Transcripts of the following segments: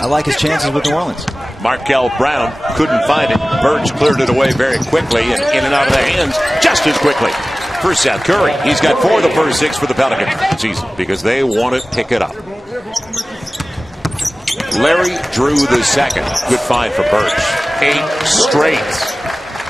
I like his chances with New Orleans. Markel Brown couldn't find it. Birch cleared it away very quickly and in and out of the hands just as quickly for Seth Curry. He's got four of the first six for the Pelicans season because they want to pick it up. Larry Drew the second. Good find for Birch. Eight straight.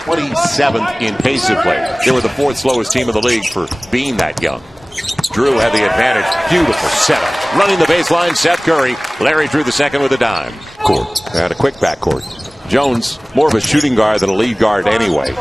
27th in pace of play. They were the fourth slowest team in the league for being that young. Drew had the advantage. Beautiful setup. Running the baseline, Seth Curry. Larry Drew the second with a dime. Court. Had a quick backcourt. Jones, more of a shooting guard than a lead guard anyway.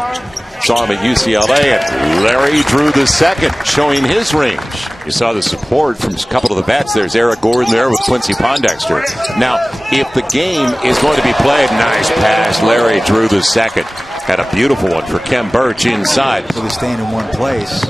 Saw him at UCLA, and Larry Drew the second, showing his range. You saw the support from a couple of the bats. There's Eric Gordon there with Quincy Pondexter. Now, if the game is going to be played, nice pass. Larry Drew the second. Had a beautiful one for Khem Birch inside. Really staying in one place.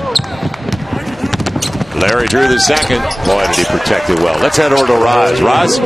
Larry Drew the second. Boy, did he protect it well. Let's head over to Roz. Roz?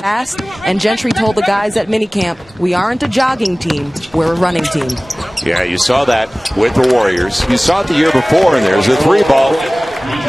Fast, and Gentry told the guys at minicamp, we aren't a jogging team, we're a running team. Yeah, you saw that with the Warriors. You saw it the year before, and there's a three ball.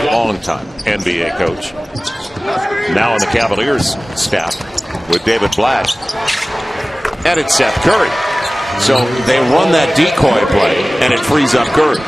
Long time NBA coach. Now on the Cavaliers staff with David Blatt. And it's Seth Curry. So they run that decoy play, and it frees up Curry.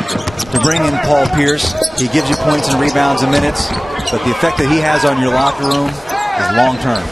To bring in Paul Pierce, he gives you points and rebounds and minutes, but the effect that he has on your locker room is long term.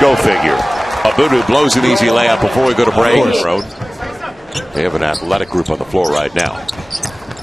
Go figure. Abudu blows an easy layup before we go to break. Road. They have an athletic group on the floor right now.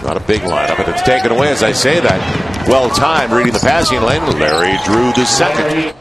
Not a big lineup, but it's taken away as I say that. Well timed reading the passing lane. Larry Drew the second.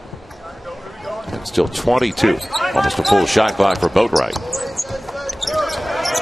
And still 22. Almost a full shot clock for Boatright.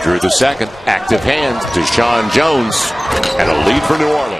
Drew the second. Active hands to Sean Jones. And a lead for New Orleans.